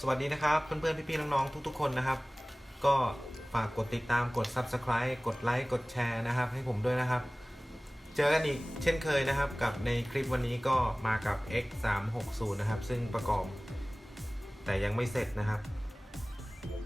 สวัสดีนะครับ เพื่อนๆ พี่ๆ น้องๆ ทุกๆ คนนะครับ ก็ฝากกดติดตามกด Subscribe กดไลค์กดแชร์นะครับ ให้ผมด้วยนะครับ เจอกันอีกเช่นเคยนะครับ กับในคลิปวันนี้ก็มากับ X 3 6 0นะครับ ซึ่งประกอบ แต่ยังไม่เสร็จนะครับ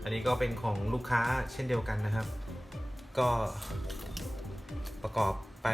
อันนี้ก็เป็นของลูกค้าเช่นเดียวกันนะครับ ก็ประกอบไป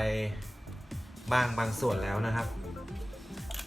บ้างบางส่วนแล้วนะครับ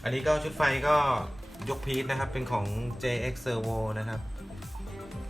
อันนี้ก็ชุดไฟก็ ยกพีทนะครับ เป็นของ JX Servo นะครับ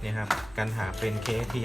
นี่ครับ กันหาเป็น KT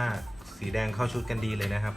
565สีแดงเข้าชุดกันดีเลยนะครับ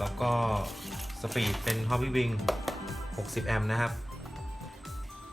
แล้วก็สปีดเป็น Hobby Wing 60 แอมป์นะครับ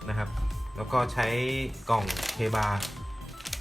นะครับ แล้วก็ใช้กล่องเคบา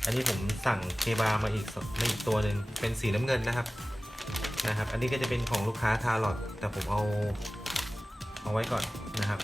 อันนี้ผมสั่งเคบามาอีกมาอีกตัวหนึ่งเป็นสีน้ำเงินนะครับ นะครับ อันนี้ก็จะเป็นของลูกค้าทาร์ลอตแต่ผมเอาเอาไว้ก่อนนะครับ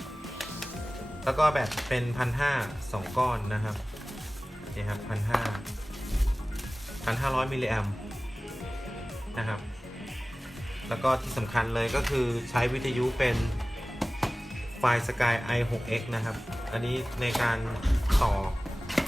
แล้วก็แบตเป็นพันห้าสองก้อนนะครับนี่ครับพันห้าพันห้าร้อยมิลลิแอมนะครับ แล้วก็ที่สำคัญเลยก็คือใช้วิทยุเป็นไฟล์ Sky i6x นะครับ อันนี้ในการต่อ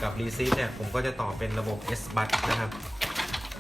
กับ Receive เนี่ย ผมก็จะต่อเป็นระบบ S bus นะครับ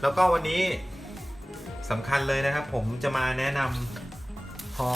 แล้วก็วันนี้สำคัญเลยนะครับ ผมจะมาแนะนำพอ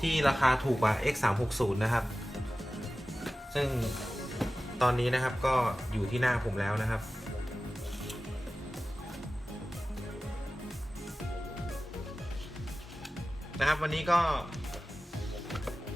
ที่ราคาถูกกว่า X360 นะครับ ซึ่งตอนนี้นะครับก็อยู่ที่หน้าผมแล้วนะครับ นะครับวันนี้ก็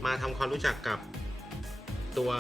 มาทำความรู้จักกับตัว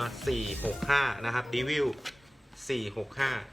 465 นะครับ d e v i l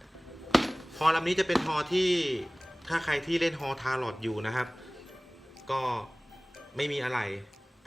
465 ฮอลำนี้จะเป็นฮอที่ถ้าใครที่เล่นฮอทาร์ลอดอยู่นะครับ ก็ไม่มีอะไร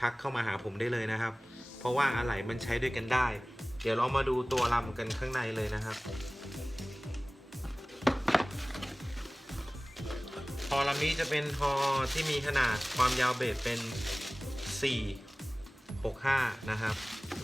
ทักเข้ามาหาผมได้เลยนะครับ เพราะว่าอะไหล่มันใช้ด้วยกันได้ เดี๋ยวเรามาดูตัวลำกันข้างในเลยนะครับ ฮอลำนี้จะเป็นฮอที่มีขนาดความยาวเบสเป็น 4 6 5 นะครับ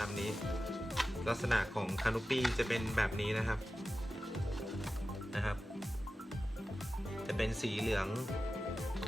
ลำนี้ ลักษณะของคานูปี้จะเป็นแบบนี้นะครับนะครับ จะเป็นสีเหลือง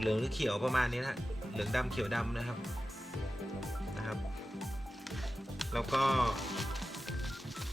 เหลืองหรือเขียวประมาณนี้นะเหลืองดำเขียวดำนะครับนะครับ แล้วก็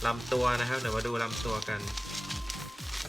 ลำตัวนะครับ เดี๋ยวมาดูลำตัวกัน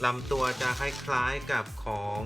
ลำตัวจะคล้ายๆกับของ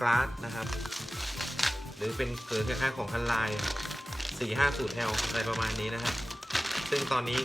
กราสนะครับ หรือเป็นเกิดคล้ายๆของคันไลน์ 450L อะไรประมาณนี้นะครับ ซึ่งตอนนี้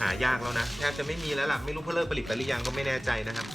หายากแล้วนะแทบจะไม่มีแล้วล่ะ ไม่รู้เพื่อเลิกผลิตไปหรือยังก็ไม่แน่ใจนะครับ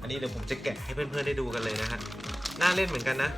อันนี้เดี๋ยวผมจะแกะให้เพื่อนๆได้ดูกันเลยนะฮะน่าเล่นเหมือนกันนะ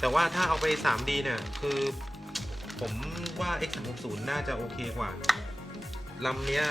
แต่ว่าถ้าเอาไป 3D เนี่ยคือ ผมว่า X360 น่าจะโอเคกว่าลำเนี้ย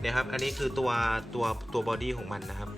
เนี่ยครับ อันนี้คือตัวตัวตัวบอดี้ของมันนะครับ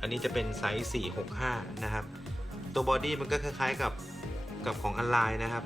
อันนี้จะเป็นไซส์ 465 นะครับ ตัวบอดี้มันก็คล้ายๆกับกับของอันไลน์นะครับ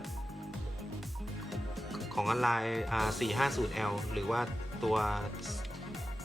ของอันไลน์ 450L หรือว่าตัว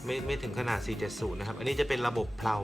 ไม่ไม่ถึงขนาด 470 นะครับ อันนี้จะเป็นระบบเพลา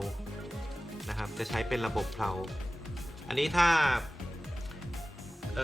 นะครับ จะใช้เป็นระบบเพลา อันนี้ถ้า อ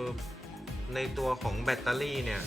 อในตัวของแบตเตอรี่เนี่ย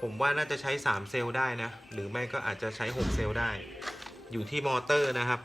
ผมว่าน่าจะใช้ 3 เซลล์ได้นะ หรือไม่ก็อาจจะใช้ 6 เซลล์ได้ อยู่ที่มอเตอร์นะครับ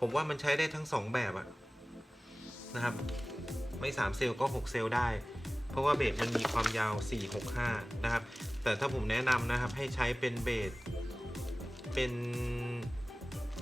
ผมว่ามันใช้ได้ทั้ง 2 แบบอะนะครับ ไม่ 3 เซลล์ก็ 6 เซลล์ได้ เพราะว่าเบสมันมีความยาว 465 นะครับ แต่ถ้าผมแนะนำนะครับให้ใช้เป็นเบสเป็น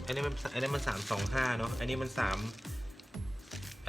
อันนี้มันอันนี้มัน325 เนาะอันนี้มัน 3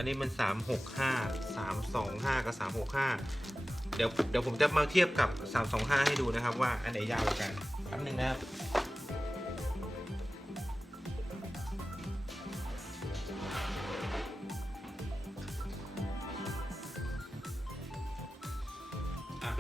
อันนี้มัน 365 325 กับ 365 เดี๋ยวเดี๋ยวผมจะมาเทียบกับ 325 ให้ดูนะครับว่าอันไหนยาวกว่ากันแป๊บนึงนะครับ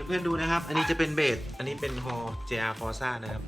เพื่อนๆดูนะครับ อันนี้จะเป็นเบส อันนี้เป็นฮอ JR Forza นะครับ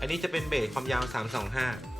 อันนี้จะเป็นเบสความยาว 325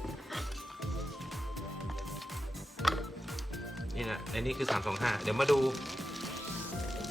อันนี้คือ 325 เดี๋ยวมาดู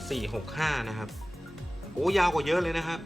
465 นะครับ โอ้ยาวกว่าเยอะเลยนะครับ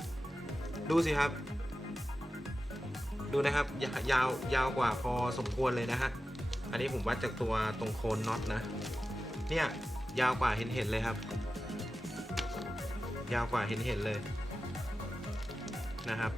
ดูสิครับ ดูนะครับยาวยาวยาวกว่าพอสมควรเลยนะฮะ อันนี้ผมวัดจากตัวตรงโคนน็อตนะ เนี่ยยาวกว่าเห็นเห็นเลยครับ ยาวกว่าเห็นเห็นเลยนะครับ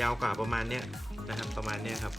ยาวกว่าประมาณเนี้ยนะครับ ประมาณเนี้ยครับ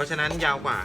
ราะฉะนั้นยาวกว่า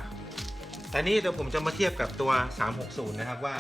แต่นี่เดี๋ยวผมจะมาเทียบกับตัว 360 นะครับว่า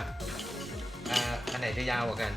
อ่าอันไหนจะยาวกว่ากัน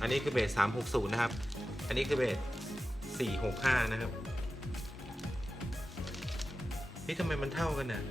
อันนี้คือเบส 360 นะครับ อันนี้คือเบส 465 นะครับ นี่ทำไมมันเท่ากันน่ะ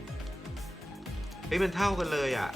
เฮ้ยมันเท่ากันเลยอะ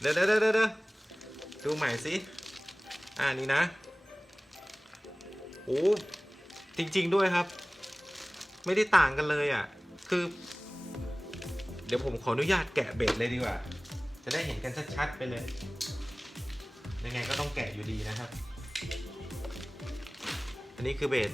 เดี๋ยวเดี๋ยวเดี๋ยวเดี๋ยวดูใหม่สิอ่านี่นะ โอ้ จริง ๆ ด้วยครับ ไม่ได้ต่างกันเลยอะ คือ เดี๋ยวผมขออนุญาตแกะเบสเลยดีกว่า จะได้เห็นกันชัดๆไปเลย ยังไงก็ต้องแกะอยู่ดีนะครับ อันนี้คือเบส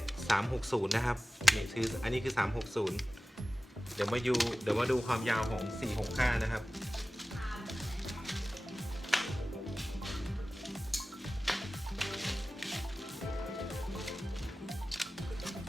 360 นะครับนี่คืออันนี้คือ 360 เดี๋ยวมาดูเดี๋ยวมาดูความยาวของ 465 นะครับ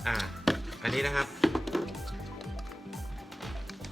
อ่า อันนี้นะครับ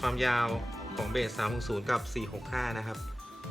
ความยาวของเบส360 กับ 465 นะครับ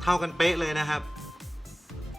เท่ากันเป๊ะเลยนะครับ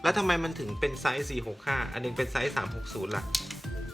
แล้วทำไมมันถึงเป็นไซส์ 465 อันหนึงเป็นไซส์ 360 ล่ะ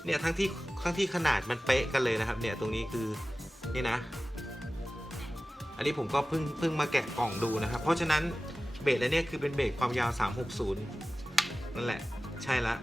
เนี่ยทั้งที่ทั้งที่ขนาดมันเป๊ะกันเลยนะครับ เนี่ยตรงนี้คือนี่นะ อันนี้ผมก็เพิ่งเพิ่งมาแกะกล่องดูนะครับ เพราะฉะนั้นเบสอันเนี้ยคือเป็นเบสความยาว 360 นั่นแหละ ใช่ละ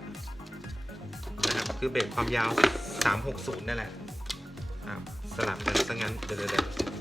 นะครับคือเบสความยาว 360 นั่นแหละสลับกันซะงั้นเดี๋ยวเดี๋ยว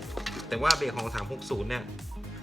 แต่ว่าเบสของ 360 เนี่ย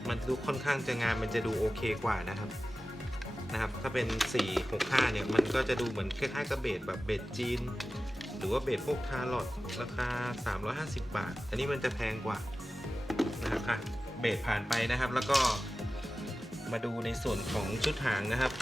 มันดูค่อนข้างจะงานมันจะดูโอเคกว่านะครับนะครับ ถ้าเป็น 465 เนี่ย มันก็จะดูเหมือนคล้ายๆกับเบสแบบเบสจีน หรือว่าเบสพวกทาร์ลอดราคา 350 บาท อันนี้มันจะแพงกว่านะครับอะเบสผ่านไปนะครับ แล้วก็มาดูในส่วนของชุดหางนะครับ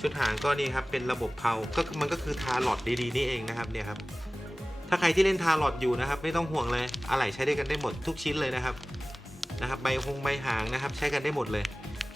ชุดหางก็นี่ครับเป็นระบบเพาก็มันก็คือทาร์ลอดดีๆนี่เองนะครับเนี่ยครับ ถ้าใครที่เล่นทาร์ลอดอยู่นะครับ ไม่ต้องห่วงเลยอะไหล่ใช้ได้กันได้หมดทุกชิ้นเลยนะครับนะครับใบหงใบหางนะครับ ใช้กันได้หมดเลย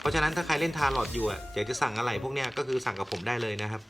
เพราะฉะนั้นถ้าใครเล่นทาร์ลอดอยู่อะอยากจะสั่งอะไรพวกเนี้ยก็คือสั่งกับผมได้เลยนะครับ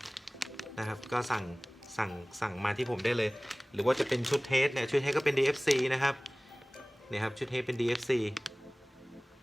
นะครับ ก็สั่งสั่งสั่งมาที่ผมได้เลย หรือว่าจะเป็นชุดเทสเนี่ยชุดเทสก็เป็น DFC นะครับเนี่ยครับชุดเทสเป็น DFC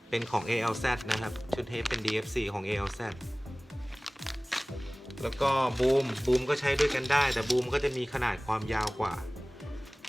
เป็นของ ALZ นะครับ ชุดเทสเป็น DFC ของ ALZ แล้วก็บูมบูมก็ใช้ด้วยกันได้ แต่บูมก็จะมีขนาดความยาวกว่า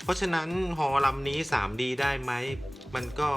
เพราะฉะนั้นหอลำนี้ 3D ได้ไหมมันก็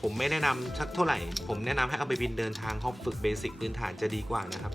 ผมไม่แนะนำสักเท่าไหร่ ผมแนะนำให้เอาไปบินเดินทางห้องฝึกเบสิกพื้นฐานจะดีกว่านะครับ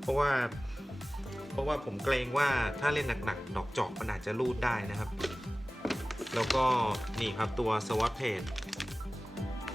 เพราะว่าเพราะว่าผมเกรงว่าถ้าเล่นหนักๆ ดอกจอกมันอาจจะรูดได้นะครับ แล้วก็นี่ครับตัวสวอตเพจ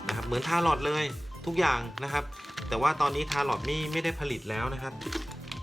นะครับเหมือนท่าร์ลอดเลย ทุกอย่างนะครับ แต่ว่าตอนนี้ทาร์ลอดไม่ไม่ได้ผลิตแล้วนะครับ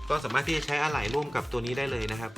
ก็สามารถที่จะใช้อะไหล่ร่วมกับตัวนี้ได้เลยนะครับ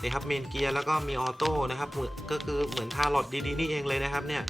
นี่ครับเมนเกียร์แล้วก็มีออโต้นะครับเหมือนก็คือเหมือนทาร์ลอดดีๆนี่เองเลยนะครับเนี่ย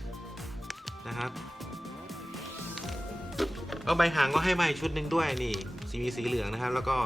นะครับก็ใบหางก็ให้มาอีกชุดหนึ่งด้วยนี่สีมีสีเหลืองนะครับ แล้วก็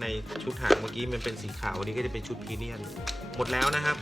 ในชุดหางเมื่อกี้มันเป็นสีขาวอันนี้ก็จะเป็นชุดพรีเนียนหมดแล้วนะครับ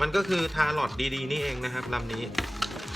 มันก็คือทาร์ลอดดีๆนี่เองนะครับลำนี้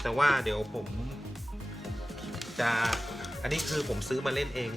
แต่ว่าเดี๋ยวผม จะอันนี้คือผมซื้อมาเล่นเอง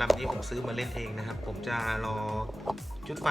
ลำนี้ผมซื้อมาเล่นเองนะครับ ผมจะรอชุดไฟ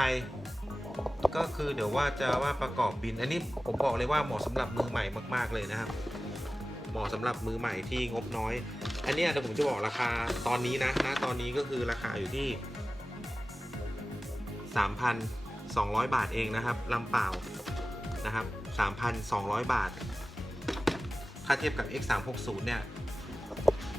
ก็คือเดี๋ยวว่าจะว่าประกอบบิน อันนี้ผมบอกเลยว่าเหมาะสำหรับมือใหม่มากๆเลยนะครับ เหมาะสำหรับมือใหม่ที่งบน้อย อันนี้เดี๋ยวผมจะบอกราคาตอนนี้นะนะตอนนี้ก็คือราคาอยู่ที่ 3,200 บาทเองนะครับลำเปล่านะครับ3,200 บาท ถ้าเทียบกับ X360 เนี่ย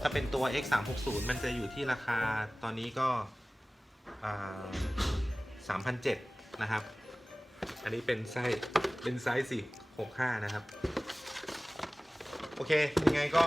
ถ้าเป็นตัว X360 มันจะอยู่ที่ราคาตอนนี้ก็อ่า3,007นะครับ อันนี้เป็นไซส้เป็นไซส์สี่หกห้านะครับ โอเค ยังไงก็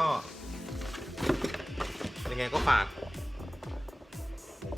ยังไงก็ฝาก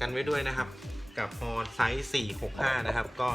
กันไว้ด้วยนะครับ กับฮอไซส์สี่หกห้านะครับ ก็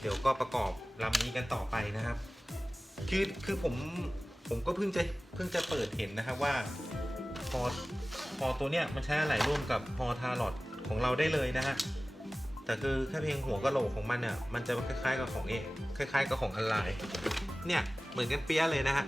เดี๋ยวก็ประกอบลำนี้กันต่อไปนะครับ คือ คือผม ผมก็เพิ่งจะเพิ่งจะเปิดเห็นนะครับว่าฮอฮอตัวเนี้ยมันใช้อะไรร่วมกับฮอทาร์ลอดของเราได้เลยนะฮะแต่คือแค่เพียงหัวกะโหลกของมันเนี่ยมันจะคล้ายๆกับของเอคล้ายๆกับของอ l นไลน์เนี่ยเหมือนกันเปี้ยเลยนะฮะ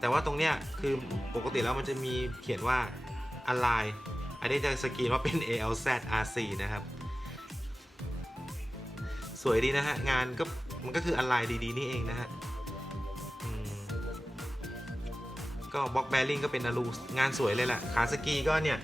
แต่ว่าตรงเนี้ยคือปกติแล้วมันจะมีเขียนว่าอ l นไลน์อันนี้จะสกรีนว่าเป็น ALZ RC นะครับ สวยดีนะฮะงานก็มันก็คืออ l นไลน์ดีๆนี่เองนะฮะ ก็บล็อกแบริ่งก็เป็นอลูงานสวยเลยแหละขาสกีก็เนี่ย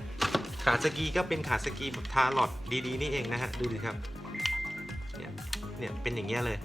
ขาสกีก็เป็นขาสกีแบบทาร์ลอดดีๆนี่เองนะฮะดูดิครับเนี่ยเนี่ยเป็นอย่างเงี้ยเลย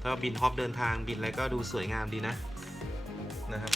ถ้าบินฮอปเดินทางบินอะไรก็ดูสวยงามดีนะนะครับ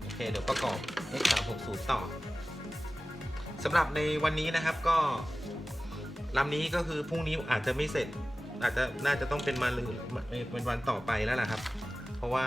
โอเคเดี๋ยวประกอบ X 3 6 0ต่อสำหรับในวันนี้นะครับก็ลำนี้ก็คือพรุ่งนี้อาจจะไม่เสร็จ อาจจะน่าจะต้องเป็นมาลืนเป็นวันต่อไปแล้วล่ะครับ เพราะว่า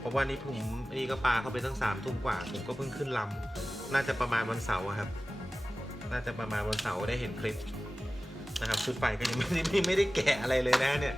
เพราะว่านี่ผมนี่ก็ปลาเข้าไปตั้งสามทุ่มกว่า ผมก็เพิ่งขึ้นลำน่าจะประมาณวันเสาร์ครับ น่าจะประมาณวันเสาร์ได้เห็นคลิปนะครับชุดไฟก็ยังไม่ได้ไม่ได้แกะอะไรเลยนะเนี่ย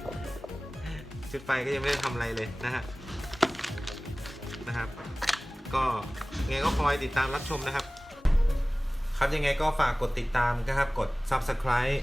ชุดไฟก็ยังไม่ได้ทำอะไรเลยนะฮะนะครับ ก็ไงก็คอยติดตามรับชมนะครับ ครับยังไงก็ฝากกดติดตามนะครับ กด subscribe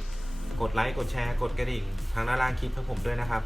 กดไลค์กดแชร์ กดกระดิ่งทางด้านล่างคลิปให้ผมด้วยนะครับ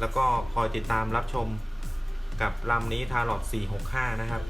แล้วก็คอยติดตามรับชม กับลำนี้ทารอด465 นะครับ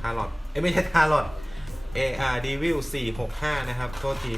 ทารอดเอ้ไม่ใช่ทารอด AR d e v i l 465 นะครับ โทษที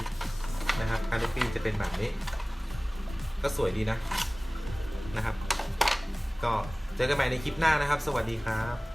นะครับคาลิปีจะเป็นแบบนี้ ก็สวยดีนะนะครับ ก็เจอกันใหม่ในคลิปหน้านะครับ สวัสดีครับ